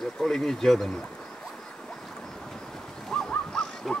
They're calling each other now. Look.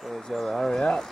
Tell each other, hurry up.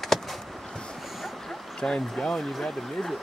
Train's going, you've had to miss it.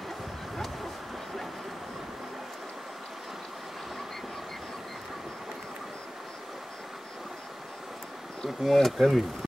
Look, one coming.